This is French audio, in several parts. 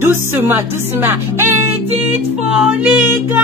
Doucement, doucement. Edith Foligan.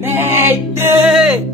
Mais deux.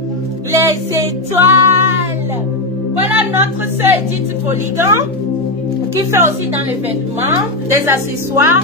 Les étoiles. Voilà notre sœur Edith Foligan qui fait aussi dans les vêtements, des accessoires.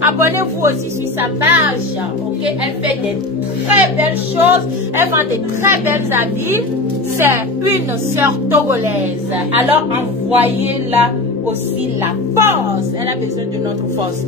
Abonnez-vous aussi sur sa page. Ok, elle fait des très belles choses. Elle vend des très belles habits. C'est une sœur togolaise. Alors envoyez-la aussi la force. Elle a besoin de notre force.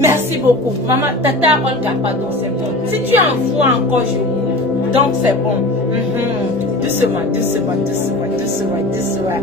Merci beaucoup. Maman, Tata Olga, pardon, c'est bon. Si tu envoies encore, je. Donc c'est bon. Mm -hmm. Doucement, doucement, doucement, doucement, doucement.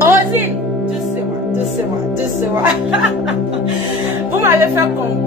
Rosine, doucement, doucement, doucement. vous m'avez fait comprendre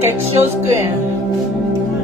quelque chose que... Hein,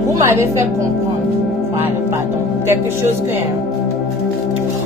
vous m'avez fait comprendre. Voilà, pardon. Quelque chose que... Hein,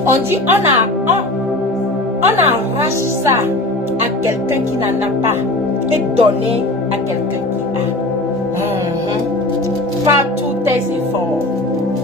on dit, on a... on arrache ça à quelqu'un qui n'en a pas et donner à quelqu'un qui a. Mm. Pas tous tes efforts.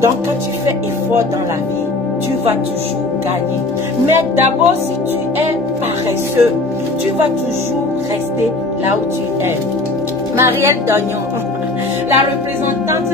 Donc quand tu fais effort dans la vie, tu vas toujours gagner. Mais d'abord, si tu es paresseux, tu vas toujours rester là où tu es. Marielle Dognon, la représentante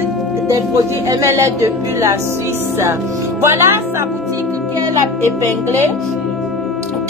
des produits MLA depuis la Suisse. Voilà sa boutique qu'elle a épinglée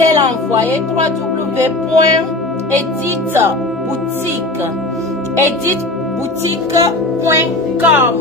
qu'elle a envoyé www.edithboutique.edithboutique.com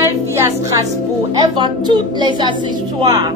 Elle vit à Strasbourg. Elle vend toutes les accessoires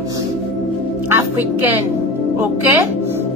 africaines. Ok?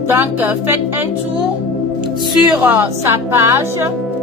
Donc, faites un tour sur euh, sa page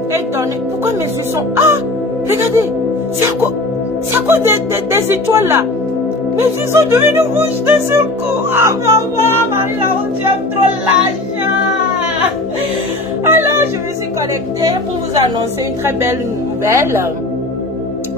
et donnez. Pourquoi mes yeux sont. Ah! Regardez! C'est à quoi? À quoi des, des étoiles là? Mes yeux sont devenus rouges ce coup. Ah, maman, Marie-Laure, tu aimes trop l'argent. Alors, je me suis connectée pour vous annoncer une très belle nouvelle.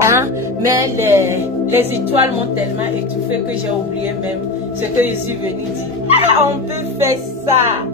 Hein? Mais les, les étoiles m'ont tellement étouffé que j'ai oublié même ce que je suis venue dire. Ah, on peut faire ça.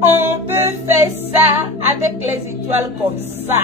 On peut faire ça avec les étoiles comme ça.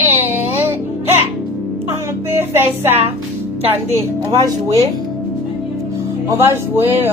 Hein? Hein? On peut faire ça. Attendez, on va jouer. On va jouer.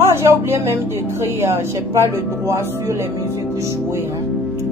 Oh, j'ai oublié même d'écrire. Euh, j'ai pas le droit sur les musiques jouer. Hein.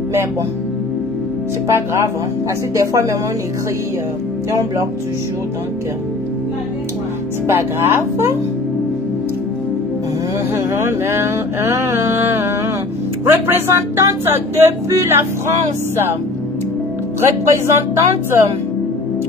Mais bon, c'est pas grave. Hein. Parce que des fois, même on écrit euh, et on bloque toujours. Donc, c'est pas grave. Représentante depuis la France. Représentante.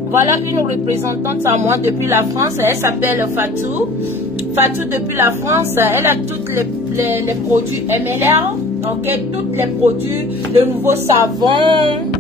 Voilà une représentante à moi depuis la France. Elle s'appelle Fatou. Fatou depuis la France. Elle a tous les, produits MLR. Ok, tous les produits, le nouveau savon,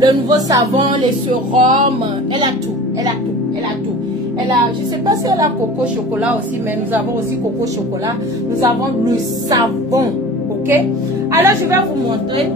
le nouveau savon, les sérums. Elle a tout. Elle a tout. Elle a tout. Elle a, je ne sais pas si elle a coco chocolat aussi, mais nous avons aussi coco chocolat. Nous avons le savon. Ok? Alors je vais vous montrer.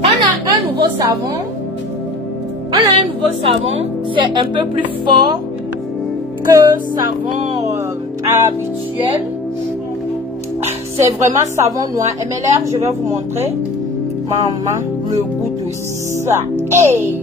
On a un nouveau savon on a un nouveau savon, c'est un peu plus fort que savon euh, habituel. C'est vraiment savon noir. MLR, je vais vous montrer. Maman, le goût de ça. Hey!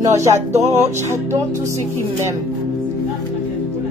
Non, j'adore, j'adore tous ceux qui m'aiment.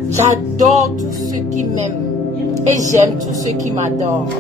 J'adore tous ceux qui m'aiment. Et j'aime tous ceux qui m'adorent.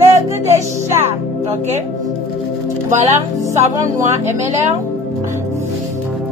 le goût des chats. Ok? Voilà, savon noir MLR.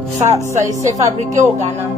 Ça, ça c'est fabriqué au Ghana.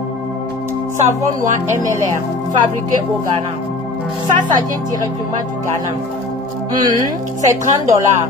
Savon noir MLR, fabriqué au Ghana. Ça, ça vient directement du Ghana. Mmh, c'est 30 dollars.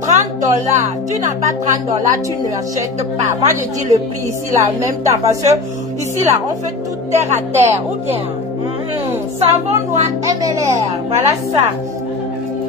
30 dollars. Tu n'as pas 30 dollars, tu ne l'achètes pas. Moi, je dis le prix ici, là, en même temps, parce que ici, là, on fait tout terre à terre. Ou bien, mmh, savon noir MLR. Voilà ça.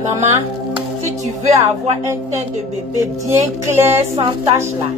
Maman, si tu veux avoir un teint de bébé bien clair, sans tache là,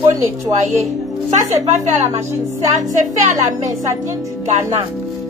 faut nettoyer. Ça, c'est pas fait à la machine, c'est fait à la main, ça vient du Ghana.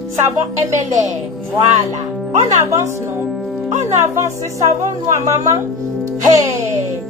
Savon MLR, voilà. On avance, non? On avance, c'est savon noir, maman. Hey!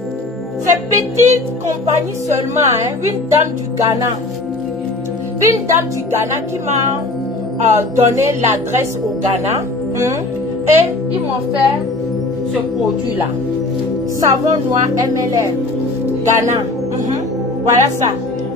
C'est petite compagnie seulement, hein? une dame du Ghana. Une dame du Ghana qui m'a euh, donné l'adresse au Ghana. Hein? Et ils m'ont fait ce produit-là. Savon noir MLR. Ghana. -hmm. Voilà ça.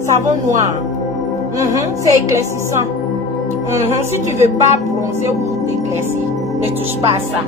Savon noir. -hmm. C'est éclaircissant. -hmm. Si tu veux pas bronzer ou t'éclaircir, ne touche pas à ça.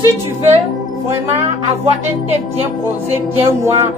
Si tu veux vraiment avoir un teint bien bronzé, bien noir,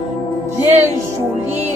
bien joli,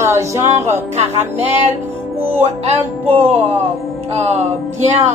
euh, genre caramel ou un peu euh, bien,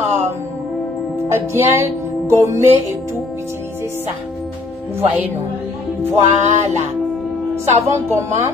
bien gommé et tout. Voyez, non? Voilà. Savon gommant,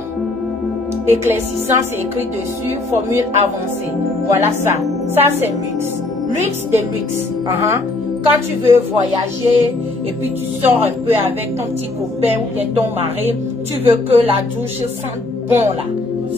éclaircissant, c'est écrit dessus, formule avancée. Voilà ça. Ça, c'est luxe. Luxe de luxe. Uh-huh. Quand tu veux voyager et puis tu sors un peu avec ton petit copain ou bien ton mari, tu veux que la douche sente bon là.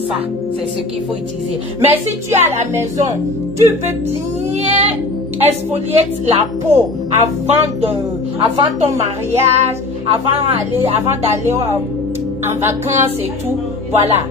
Ça, c'est ce qu'il faut utiliser. Mais si tu es à la maison, tu veux bien exfolier la peau avant ton mariage, avant d'aller, avant d'aller euh, en vacances et tout. Voilà.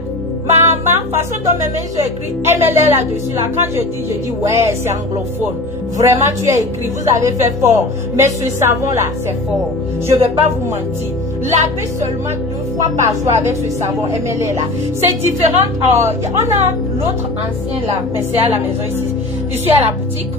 Maman, façon dont mes mains sont écrites, MLL là-dessus, là, quand je dis, je dis, ouais, c'est anglophone. Vraiment, tu as écrit, vous avez fait fort. Mais ce savon-là, c'est fort. Je ne vais pas vous mentir. Lavez seulement deux fois par jour avec ce savon MLL là. C'est différent. Euh, on a l'autre ancien là, mais c'est à la maison ici. Je suis à la boutique,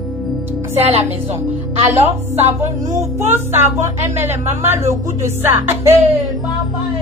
c'est à la maison. Alors, savon, nouveau savon MLL. Maman, le goût de ça. Maman,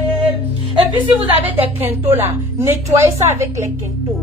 et puis si vous avez des quintaux là, nettoyez ça avec les quintaux.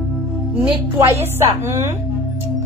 Nettoyez ça. Hein?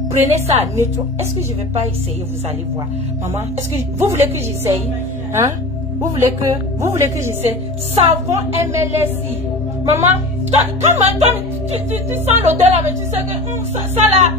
Prenez ça, nettoyez. Est-ce que je ne vais pas essayer Vous allez voir. Maman, est-ce que vous voulez que j'essaye hein? Vous voulez que vous que j'essaye? Savon MLSI. Maman, toi, tu, sens l'odeur là, mais tu sais que hum, ça, ça, là,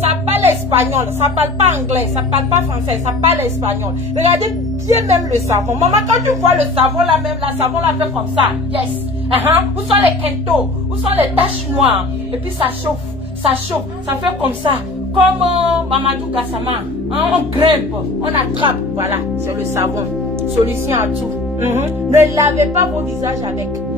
ça, parle espagnol, ça parle pas anglais, ça parle pas français, ça parle espagnol. Regardez bien même le savon. Maman, quand tu vois le savon là même, la savon là fait comme ça. Yes. Uh -huh. Où sont les quintos? Où sont les taches noires? Et puis ça chauffe, ça chauffe, ça fait comme ça. Comme euh, Mamadou Gassama. Hein, on grimpe, on attrape. Voilà, c'est le savon. Solution à tout. -huh. Ne lavez pas vos visages avec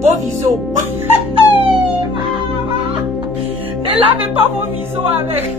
vos visos. ne lavez pas vos visos avec.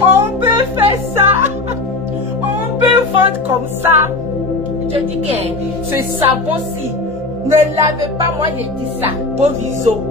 on peut faire ça. On peut vendre comme ça. Je dis que ce savon-ci, ne lavez pas, moi j'ai dit ça, vos visos.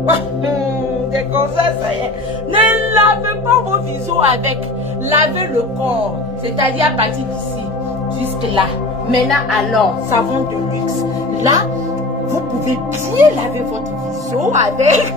C'est comme ça, ça y est. Ne lavez pas vos visos avec. Lavez le corps. C'est-à-dire à partir d'ici, jusque là. Maintenant, alors, savon de luxe. Là, vous pouvez bien laver votre viso avec.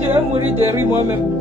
je vais mourir de rire moi-même.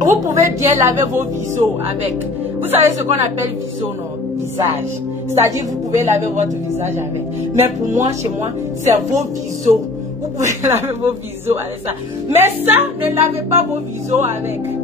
Vous pouvez bien laver vos visos avec. Vous savez ce qu'on appelle viso, non? Visage. C'est-à-dire vous pouvez laver votre visage avec. Mais pour moi, chez moi, c'est vos visos. Vous pouvez laver vos visos avec ça. Mais ça, ne lavez pas vos visos avec.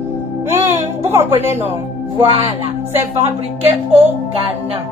Hmm, vous comprenez, non? Voilà. C'est fabriqué au Ghana.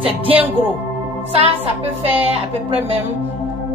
C'est bien gros. Ça, ça peut faire à peu près même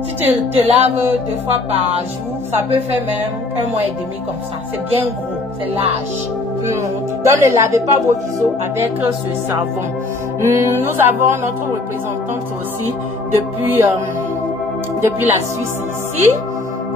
si tu te laves deux fois par jour, ça peut faire même un mois et demi comme ça. C'est bien gros, c'est large. Hmm. Donc ne lavez pas vos visos avec ce savon. Hmm, nous avons notre représentante aussi depuis, euh, depuis la Suisse ici.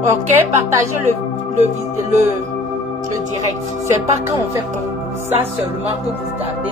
Ok, partagez le, le, le direct. C'est pas quand on fait comme ça seulement que vous gardez.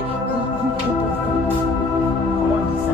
Comment on dit ça?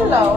Hello.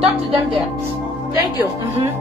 Talk to them there. Thank you. Mm -hmm.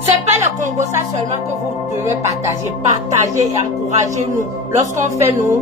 C'est pas le Congo ça seulement que vous devez partager. Partagez et encouragez nous lorsqu'on fait nos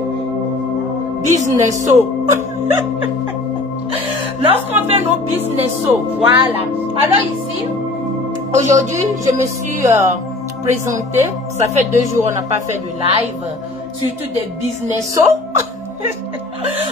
business lorsqu'on fait nos business Voilà. Alors ici, aujourd'hui, je me suis euh, présentée. Ça fait deux jours on n'a pas fait de live. Surtout des business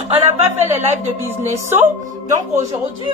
on n'a pas fait le live de business Donc aujourd'hui,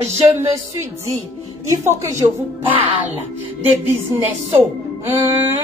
je me suis dit, il faut que je vous parle des business hmm?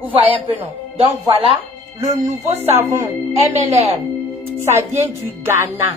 Vous voyez un peu, non Donc voilà, le nouveau savon MLR, ça vient du Ghana.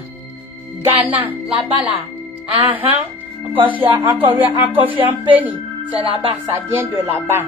Ghana, là-bas, là. Ah, ah. Encore un penny. C'est là-bas, ça vient de là-bas.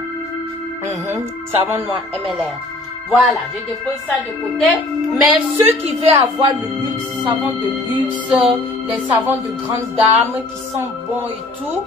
Mm Savon noir MLR. Voilà, je dépose ça de côté. Mais ceux qui veulent avoir le luxe, savon de luxe, les savons de grande dame qui sont bons et tout,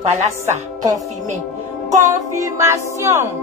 voilà ça, confirmé. Confirmation.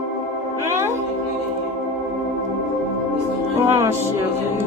Hmm? Oh chérie,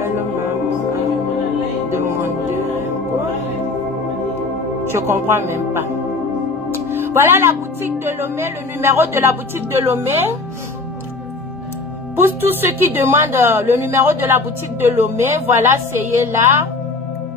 elle-même a demandé Je comprends même pas. Voilà la boutique de Lomé, le numéro de la boutique de Lomé. Pour tous ceux qui demandent euh, le numéro de la boutique de Lomé, voilà, c'est là.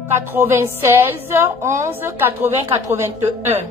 96 11 80 81.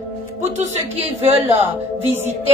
Pour tous ceux qui veulent euh, visiter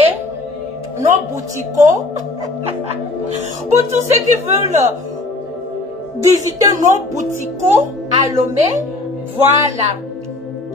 nos boutiques, pour tous ceux qui veulent euh, visiter nos boutiques à Lomé, voilà.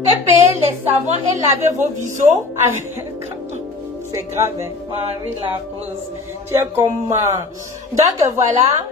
Et payer les savons et laver vos visos avec... C'est grave, hein? Marie la Rose. Tu es comment? Donc voilà.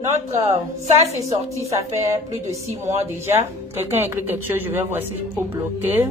Notre, ça c'est sorti, ça fait plus de six mois déjà. Quelqu'un écrit quelque chose, je vais voir si je peux bloquer.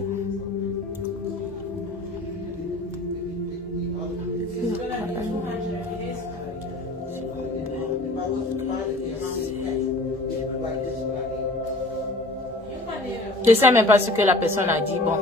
Je sais même pas ce que la personne a dit. Bon,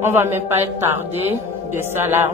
on va même pas être tardé de ça là.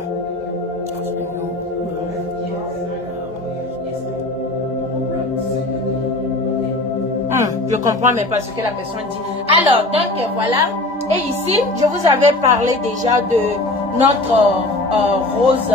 Hum, je comprends même pas ce que la personne dit. Alors, donc voilà. Et ici, je vous avais parlé déjà de notre euh, rose.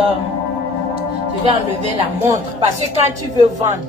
Je vais enlever la montre parce que quand tu veux vendre,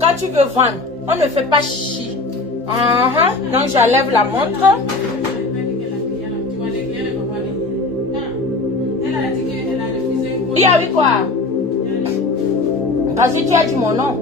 quand tu veux vendre, on ne fait pas chier. Uh Donc j'enlève la montre. Il a eu quoi? Parce que tu as dit mon nom.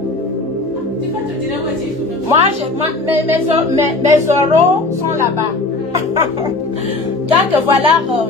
Moi, je, mes, mes, mes, euros sont là-bas. Donc voilà, euh,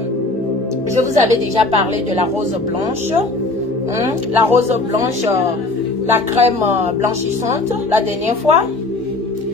je vous avais déjà parlé de la rose blanche. Hein, la rose blanche, euh, la crème euh, blanchissante la dernière fois.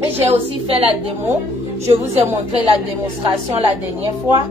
Et j'ai aussi fait la démo. Je vous ai montré la démonstration la dernière fois.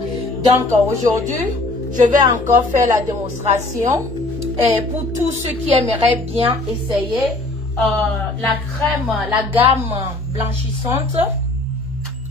Donc aujourd'hui, je vais encore faire la démonstration. Et pour tous ceux qui aimeraient bien essayer euh, la crème, la gamme blanchissante.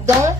Donc,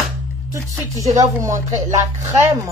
tout de suite, je vais vous montrer la crème.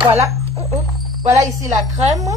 Voilà. Voilà ici la crème.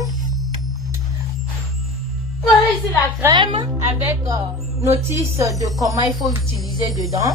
Voilà la crème avec euh, notice de comment il faut utiliser dedans.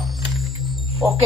Ok,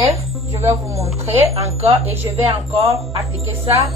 je vais vous montrer encore et je vais encore appliquer ça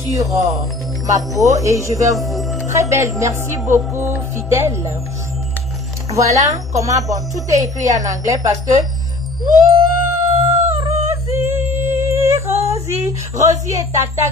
sur euh, ma peau et je vais vous... Très belle, merci beaucoup fidèle. Voilà comment, bon, tout est écrit en anglais parce que... Rosie, Rosie, et Tata,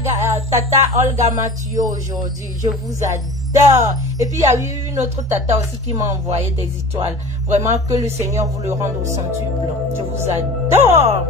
Tata Olga Mathieu aujourd'hui. Je vous adore. Et puis, il y a eu une autre Tata aussi qui m'a envoyé des étoiles. Vraiment, que le Seigneur vous le rende au centuple. Je vous adore.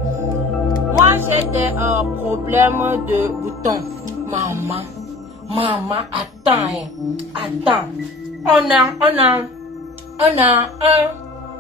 Moi, j'ai des euh, problèmes de boutons. Maman, maman, attends, hein. attends. On a, on a on a un,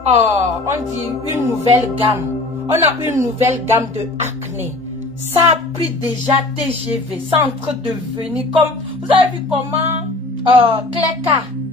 oh, on dit une nouvelle gamme. On a une nouvelle gamme de acné. Ça a pris déjà TGV. C'est en train de venir comme... Vous avez vu comment euh,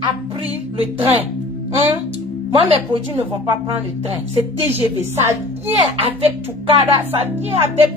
a pris le train. Hein? Moi, mes produits ne vont pas prendre le train. C'est TGV. Ça vient avec Tukara. Ça vient avec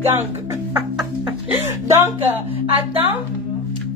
Gang. Donc, euh, attends.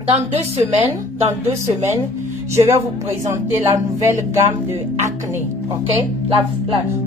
Dans deux semaines, dans deux semaines, je vais vous présenter la nouvelle gamme de acné. Ok?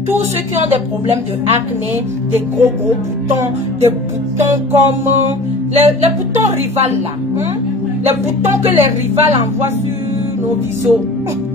Tous ceux qui ont des problèmes de acné, des gros gros boutons, des boutons comme les, les boutons rivales là. Hein? Les boutons que les rivales envoient sur nos visos.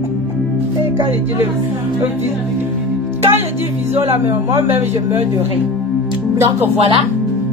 quand je dis le, viso moi-même je meurs de rire. Donc voilà.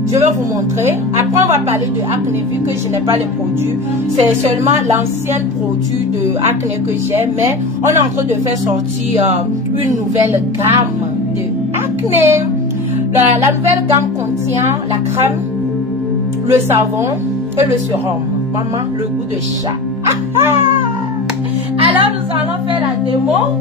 Je vais vous montrer. Après, on va parler de acné vu que je n'ai pas les produits. C'est seulement l'ancien produit de acné que j'ai. Mais on est en train de faire sortir euh, une nouvelle gamme de acné. La, nouvelle gamme contient la crème, le savon et le sérum. Maman, le goût de chat. Alors, nous allons faire la démo.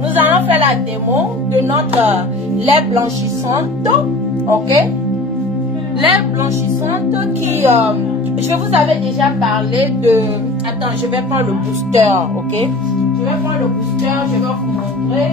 Nous allons faire la démo de notre lait blanchissante. Ok? Les blanchissantes qui... Euh, je vous avais déjà parlé de... Attends, je vais prendre le booster, ok? Je vais prendre le booster, je vais vous montrer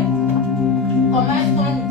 comment est-ce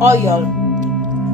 oil.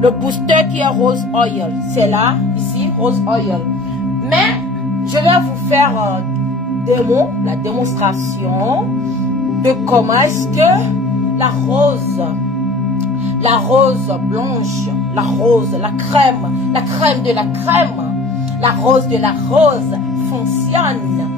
Le booster qui est rose oil. C'est là, ici, rose oil. Mais, je vais vous faire euh, démo, la démonstration de comment est-ce que la rose, la rose blanche, la rose, la crème, la crème de la crème, la rose de la rose fonctionne.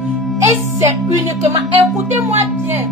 Et c'est uniquement, écoutez-moi bien,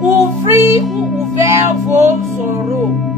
ouvrez ou ouvert vos oreilles.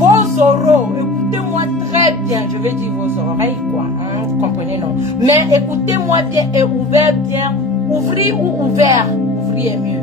Vos oreilles, écoutez-moi très bien, je vais dire vos oreilles quoi, hein, vous comprenez non? Mais écoutez-moi bien et ouvrez bien, ouvrez ou ouvert, est mieux.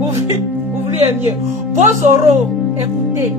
ouvrez, ouvrez est mieux. Vos oreilles, écoutez,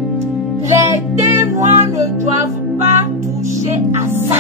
les témoins ne doivent pas toucher à ça.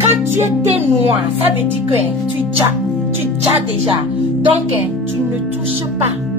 Quand tu étais noir, ça veut dire que tu as, tu déjà. Donc, hein, tu ne touches pas.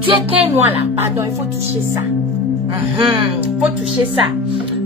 Tu es noir là, pardon, il faut toucher ça. Il mhm, faut toucher ça.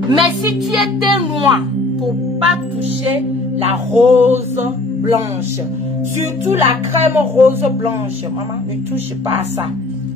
Mais si tu étais noir, faut pas toucher la rose blanche. Surtout la crème rose blanche. Maman, ne touche pas à ça.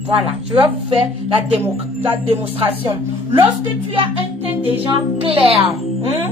Voilà, je vais vous faire la, démo, la démonstration. Lorsque tu as un teint déjà clair, hein,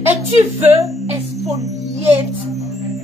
et tu veux exfolier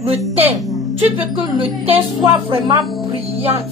le teint, tu veux que le teint soit vraiment brillant,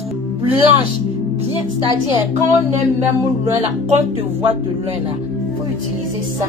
blanche, bien, c'est-à-dire quand on est même loin là, quand on te voit de loin là, il faut utiliser ça.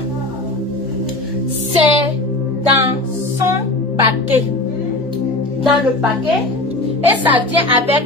C'est dans son paquet. Dans le paquet, et ça vient avec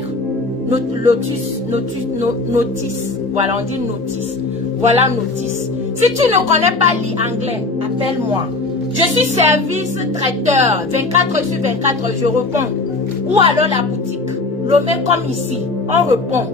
lotus, notice, notice. Voilà, on dit notice. Voilà, notice. Si tu ne connais pas l'anglais, appelle-moi. Je suis service traiteur. 24 sur 24, je réponds. Ou alors la boutique. Le même comme ici. On répond.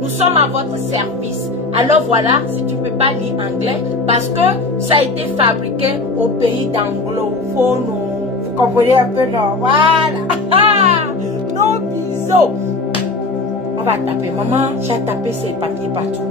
Nous sommes à votre service. Alors voilà, si tu ne peux pas lire anglais, parce que ça a été fabriqué au pays d'anglophone. Vous comprenez un peu, non? Voilà. non, bisous. On va taper. Maman, j'ai tapé ces papiers partout.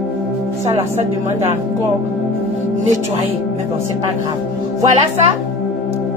Ça là, ça demande encore nettoyer. Mais bon, c'est pas grave. Voilà ça.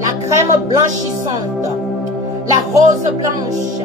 La crème blanchissante. La rose blanche.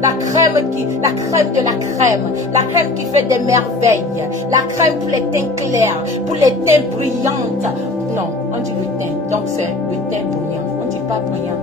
La crème qui, la crème de la crème. La crème qui fait des merveilles. La crème pour les teints clairs. Pour les teints brillantes. Non, on dit le teint. Donc c'est le teint brillant. On dit pas brillant.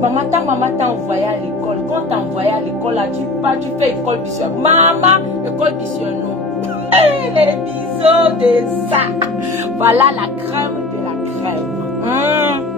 Maman, ta maman t'a envoyé à l'école. Quand t'as envoyé à l'école, là, tu pars, tu fais école bisou. Maman, école bisou, non. les bisous de ça. Voilà la crème de la crème. Hum.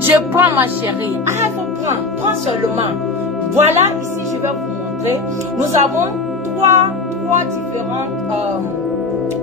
Je prends ma chérie. Ah, il faut prendre. Prends seulement. Voilà, ici, je vais vous montrer. Nous avons trois, trois différents euh,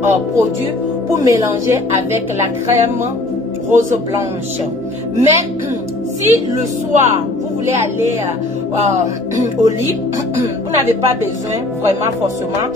euh, produits pour mélanger avec la crème rose blanche. Mais si le soir, vous voulez aller euh, au lit, vous n'avez pas besoin vraiment forcément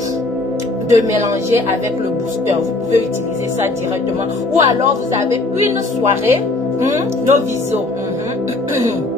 de mélanger avec le booster. Vous pouvez utiliser ça directement. Ou alors, vous avez une soirée, hmm, nos visos. Hmm,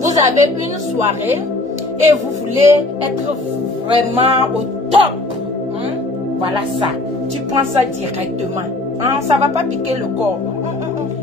vous avez une soirée et vous voulez être vraiment au top. Hmm, voilà ça. Tu prends ça directement. Hein, ça ne va pas piquer le corps.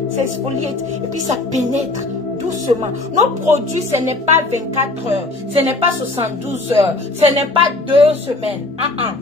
C'est exfoliate. Et puis ça pénètre doucement. Nos produits, ce n'est pas 24 heures. Ce n'est pas 72 heures. Ce n'est pas deux semaines. Ah, ah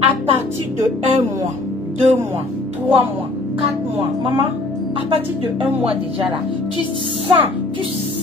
à partir de un mois, deux mois, trois mois, quatre mois, maman, à partir de un mois déjà là, tu sens, tu sens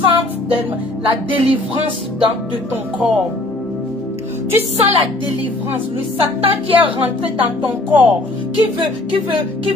la délivrance dans, de ton corps. Tu sens la délivrance, le Satan qui est rentré dans ton corps, qui veut, qui veut, qui,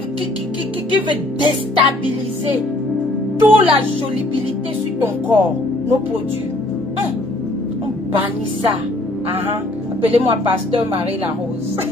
qui, veut déstabiliser toute la jolibilité sur ton corps, nos produits. Hein? On bannit ça. Ah, Appelez-moi pasteur Marie la Rose.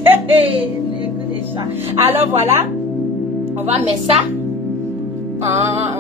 Alors voilà, on va mettre ça. Ah,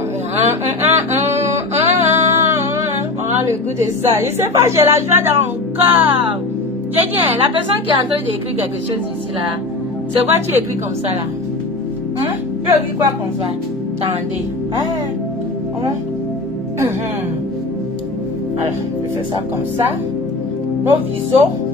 le goût de ça. Je sais pas, j'ai la joie dans mon corps. J'ai dit, la personne qui est en train d'écrire quelque chose ici là, c'est quoi tu écris comme ça là? Hein? Tu écris quoi comme ça? Attendez. Hein? Alors, je fais ça comme ça. Nos visos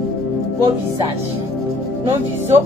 vos visages. Nos visos,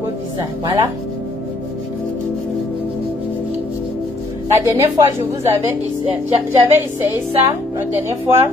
vos visages. Voilà. La dernière fois, je vous avais j'avais essayé ça. La dernière fois,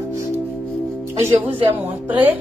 je vous ai montré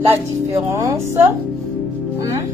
la différence. Hmm?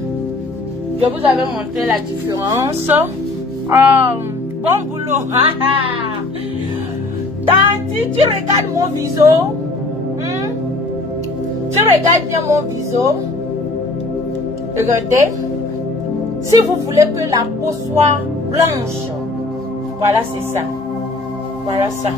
Je vous avais montré la différence. Oh, bon boulot. Tanti, tu regardes mon viso. Hmm? Tu regardes bien mon viso. Regardez. Si vous voulez que la peau soit blanche, voilà, c'est ça. Voilà ça.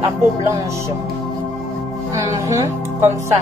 La peau blanche. Mhm. Comme ça.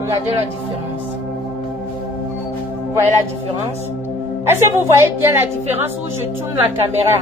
Regardez la différence. Vous voyez la différence Est-ce que vous voyez bien la différence où je tourne la caméra?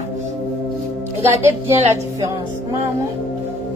Regardez bien la différence. Maman,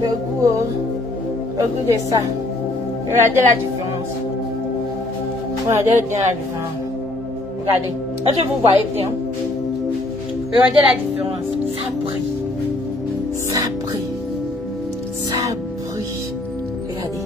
le goût, euh, le goût de ça. Regardez la différence. Regardez bien la différence. Regardez. Est-ce que vous voyez bien? Regardez la différence. Ça brille. Ça brille. Ça brille. Regardez.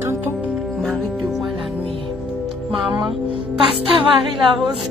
Quand ton mari te voit la nuit, maman, Pasteur Marie la rose.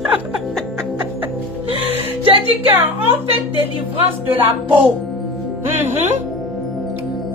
J'ai dit qu'on fait délivrance de la peau. Mhm.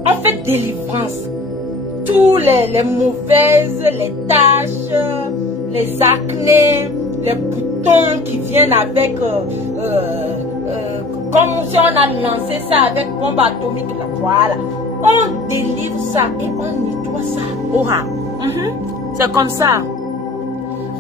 On fait délivrance. Tous les, les mauvaises, les taches, les acnés, les boutons qui viennent avec, euh, euh, euh, comme si on a lancé ça avec bombe atomique, voilà. On délivre ça et on nettoie ça. Aura. Mhm. C'est comme ça.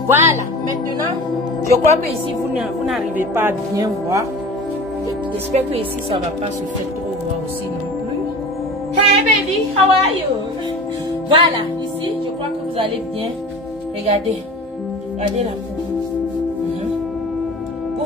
Voilà. Maintenant, je crois que ici, vous n'arrivez pas à bien voir. J'espère que ici, ça ne va pas se faire trop voir aussi non plus. Hey baby, how are you? Voilà, ici, je crois que vous allez bien. Regardez. Regardez la peau.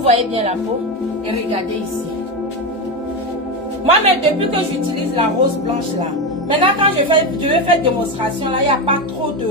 Voyez bien la peau Et regardez ici. Moi, mais depuis que j'utilise la rose blanche là, maintenant quand je, fais, je vais faire démonstration là, il n'y a pas trop de,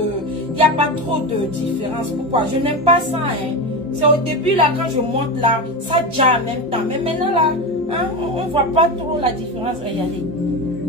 il a pas trop de différence. Pourquoi? Je n'aime pas ça. Hein. C'est au début là, quand je monte là, ça déjà en même temps. Mais maintenant là, hein, on ne voit pas trop la différence. Regardez.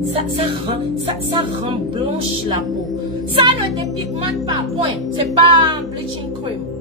Ça, ça, rend, ça, ça rend blanche la peau. Ça ne dépigmente pas, point. C'est pas un bleaching cream.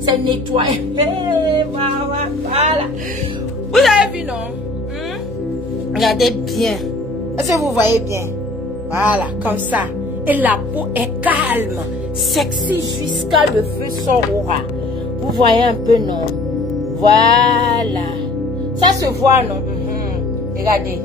C'est nettoyé. voilà. Vous avez vu, non? Hmm? Regardez bien. Est-ce que vous voyez bien? Voilà, comme ça. Et la peau est calme, sexy jusqu'à le feu sorora. Vous voyez un peu, non? Voilà. Ça se voit, non? Hmm. Regardez.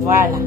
Voilà.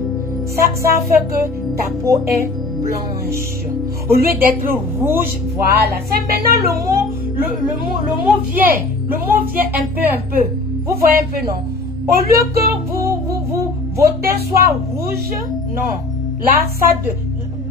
Ça, ça fait que ta peau est blanche. Au lieu d'être rouge, voilà. C'est maintenant le mot le, le, mot, le mot vient, le mot vient un peu, un peu. Vous voyez un peu, non? Au lieu que vous, vous, vous, votez soit rouge, non. Là, ça, de,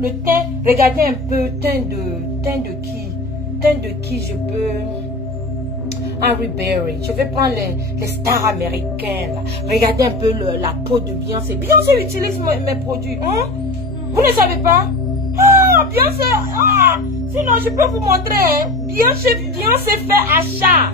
le teint, regardez un peu, teint de, teint de qui? Teint de qui je peux... Harry Berry. Je vais prendre les, les stars américaines. Regardez un peu la peau de Beyoncé. Beyoncé utilise mes, mes produits. Hein? Vous ne savez pas? Ah, Beyoncé... Ah, Sinon, je peux vous montrer. Hein. Bien, c'est fait achat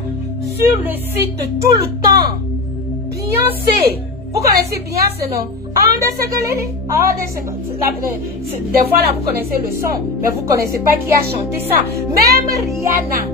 sur le site tout le temps. Beyoncé. Vous connaissez Beyoncé, non? Des fois, là, vous connaissez le son, mais vous connaissez pas qui a chanté ça. Même Rihanna,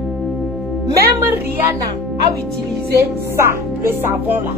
même Rihanna a utilisé ça, le savon là.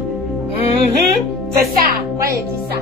Mhm. C'est ça, moi j'ai dit ça.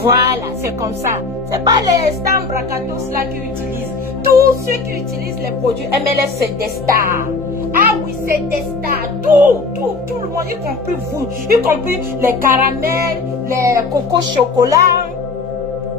Voilà, c'est comme ça. C'est pas les stambrakatos là qui utilisent. Tous ceux qui utilisent les produits MLS, c'est des stars. Ah oui, c'est des stars. Tout, tout, tout le monde, y compris vous, y compris les caramels, les coco chocolat,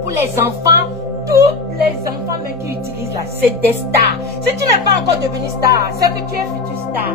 pour les enfants. Tous les enfants même qui utilisent là, c'est des stars. Si tu n'es pas encore devenu star, c'est que tu es futur star.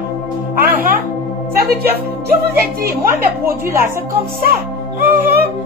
Ah, ah. C'est que tu es... Je vous ai dit, moi mes produits là, c'est comme ça.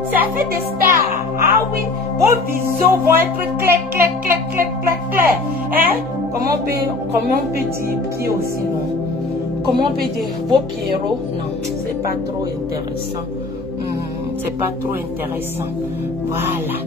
Ça fait des stars. Ah oui, vos visions vont être clair, clair, clair, clair, clair, clair. Hein? Comment on peut, comment on peut dire pied aussi, non? Comment on peut dire vos pierrots? Non, c'est pas trop intéressant. Hmm, c'est pas trop intéressant. Voilà.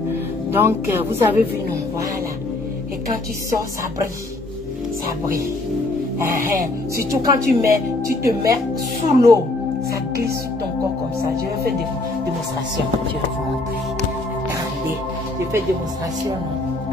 Donc, euh, vous avez vu, non? Voilà. Et quand tu sors, ça brille. Ça brille. Hein, hein. Surtout quand tu mets, tu te mets sous l'eau ça glisse sur ton corps comme ça. Je vais faire des Je vais vous montrer. Attendez. Je fais démonstration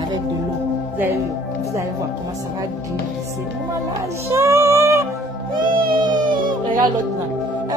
avec de l'eau. Vous allez, voir comment ça va glisser. L'argent. Mmh. Regarde l'autre là.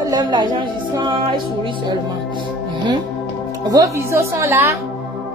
Elle aime l'argent sens, Elle sourit seulement. Mmh. Vos visos sont là.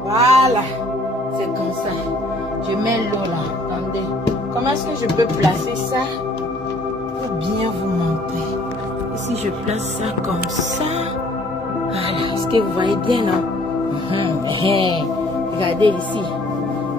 Voilà. C'est comme ça. Je mets l'eau là. Attendez. comment est-ce que je peux placer ça? Pour bien vous montrer. Ici, je place ça comme ça? Voilà, est-ce que vous voyez bien, non? Mhm. Regardez ici.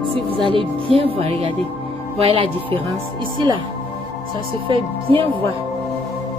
Si vous allez bien voir, regardez. Voyez la différence. Ici, là, ça se fait bien voir.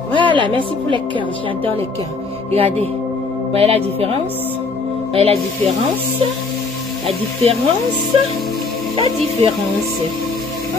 Voilà, merci pour les cœurs. J'adore les cœurs. Regardez. Voyez la différence? Voyez la différence? La différence? La différence.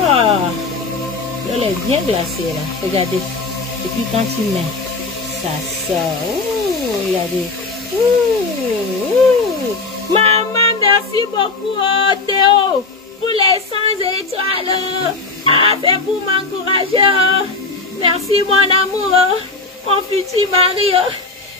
Ah, elle est bien glacée, là. Regardez. Et puis, quand tu mets, ça sort. Ouh, regardez. Maman, merci beaucoup, oh, Théo, pour les 100 étoiles. C'est pour m'encourager. Oh. Merci, mon amour, mon futur mari. Oh.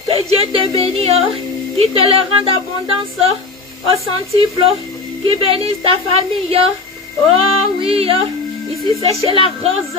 Que Dieu te bénisse, oh. qui te le rende abondance au centuple, qui bénisse ta famille. Oh oui, ici c'est chez la rose,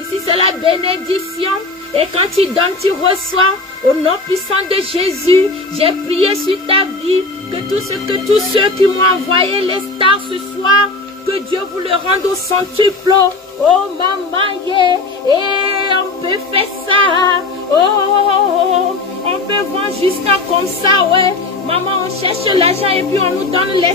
ici c'est la bénédiction. Et quand tu donnes, tu reçois. Au nom puissant de Jésus, j'ai prié sur ta vie que tous ceux, qui m'ont envoyé les stars ce soir, que Dieu vous le rende au centuple. Oh maman, yeah. et on peut faire ça. Oh, on peut voir jusqu'à comme ça, ouais. Maman, on cherche l'argent et puis on nous donne les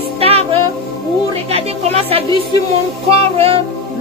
stars. Oh, regardez comment ça vit sur mon corps.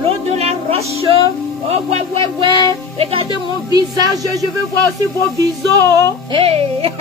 L'eau de la roche. Oh, ouais, ouais, ouais. Regardez mon visage. Je veux voir aussi vos visos. Hey,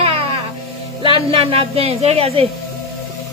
la nana ben. Regardez.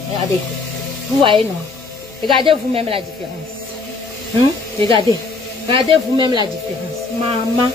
Regardez. Vous voyez, non? Regardez vous-même la différence. Hein? Regardez. Regardez vous-même la différence. Maman.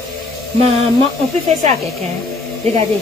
Maman. On peut faire ça à quelqu'un. Regardez.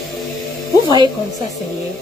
Vous voyez comme ça, Seigneur.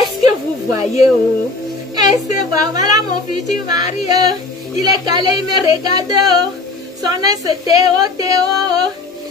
Est-ce que vous voyez, oh? Est-ce que voilà mon futur mari, oh? Il est calé, il me regarde, oh? Son nom c'est Théo, Théo,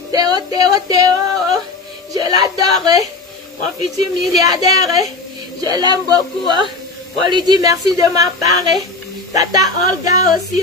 Théo, Théo, Théo. Je l'adore, mon futur milliardaire. Je l'aime beaucoup. Pour lui dire merci de ma part. Tata Olga aussi.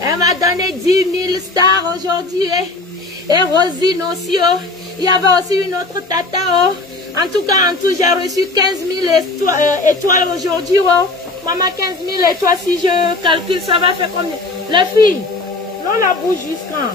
Elle m'a donné 10 000 stars aujourd'hui. Et Rosine aussi. Il y avait aussi une autre tata. En tout cas, en tout, j'ai reçu 15 000 étoiles aujourd'hui. Maman, 15 000 étoiles, si je calcule, ça va faire combien? Les filles, la bouge jusqu'à.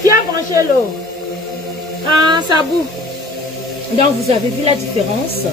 Qui a branché l'eau? Ah, ça boue. Donc, vous avez vu la différence?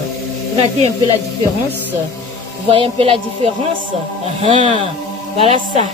Regardez un peu la différence. Vous voyez un peu la différence? Uh -huh. Voilà ça.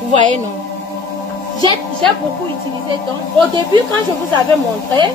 Vous voyez, non? J'ai beaucoup utilisé donc. Au début, quand je vous avais montré,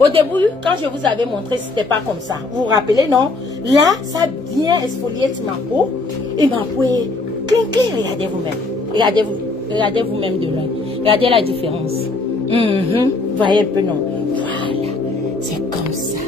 au début, quand je vous avais montré, c'était pas comme ça. Vous vous rappelez, non? Là, ça vient exfolier ma peau. Et ma peau est clean, clean. Regardez vous-même. Regardez-vous. Regardez vous-même de loin. Regardez la différence. Mm Voyez un peu, non Voilà. C'est comme ça.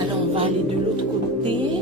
Alors, on va aller de l'autre côté.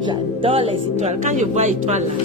J'adore les étoiles. Quand je vois étoiles, là,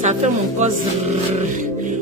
ça fait mon corps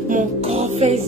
Mon corps fait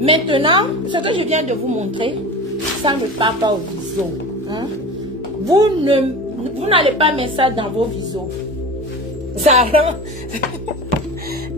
Maintenant, ce que je viens de vous montrer, ça ne part pas au viso. Hein? Vous ne vous n'allez pas mettre ça dans vos visos. Ça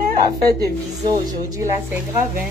Elle a fait de visos aujourd'hui, là, c'est grave, hein?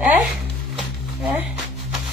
Hein? Hein?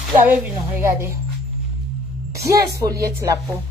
Vous avez vu, non? Regardez. Bien sfoliette la peau.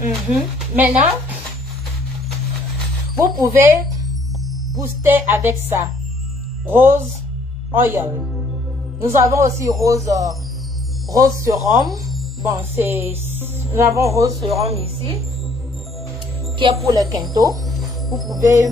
Mhm. Maintenant, vous pouvez booster avec ça. Rose oil. Nous avons aussi rose, euh, rose sérum. Bon, c'est... Avons rose sérum ici qui est pour le quinto. Vous pouvez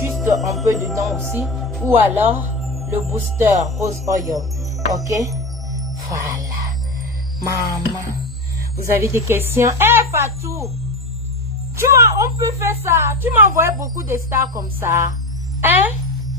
juste un peu dedans aussi. Ou alors le booster rose oil. Ok? Voilà. Maman, vous avez des questions? Eh Fatou! Tu vois, on peut faire ça. Tu envoyé beaucoup de stars comme ça. Hein?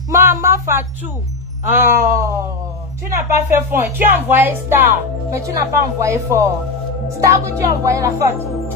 Maman Fatou. Oh, tu n'as pas fait fort. Tu as envoyé star, mais tu n'as pas envoyé fort. Star que tu as envoyé la Fatou.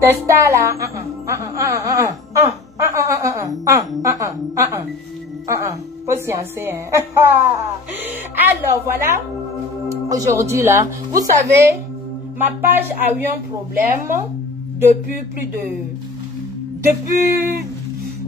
Tes stars là. Faut sciencer. Alors voilà. Aujourd'hui là, vous savez, ma page a eu un problème depuis plus de... Depuis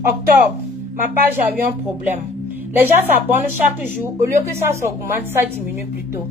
octobre, ma page a eu un problème. Les gens s'abonnent chaque jour. Au lieu que ça s'augmente, ça diminue plutôt.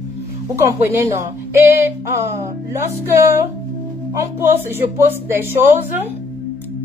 Vous comprenez, non? Et euh, lorsque on poste, je poste des choses,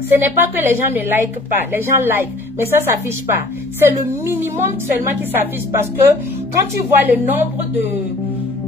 ce n'est pas que les gens ne like pas, les gens like, mais ça s'affiche pas. C'est le minimum seulement qui s'affiche parce que quand tu vois le nombre de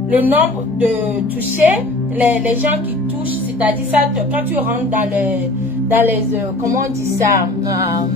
le nombre de touchés, les, les gens qui touchent, c'est-à-dire ça, quand tu rentres dans les, dans les euh, comment on dit ça, euh,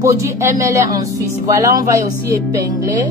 produits MLA en Suisse. Voilà, on va aussi épingler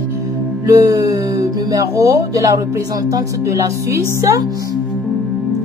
le numéro de la représentante de la Suisse.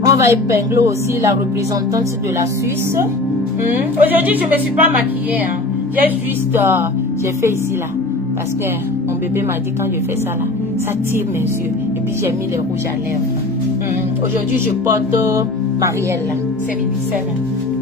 On va épingler aussi la représentante de la Suisse. Hmm? Aujourd'hui, je ne me suis pas maquillée. Hein. J'ai juste... Euh, j'ai fait ici, là. Parce que mon bébé m'a dit quand je fais ça, là, ça tire mes yeux. Et puis, j'ai mis les rouges à lèvres. Hmm. Aujourd'hui, je porte euh, Marielle. C'est hein.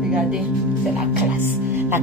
Regardez, c'est la classe. La